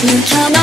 You tell me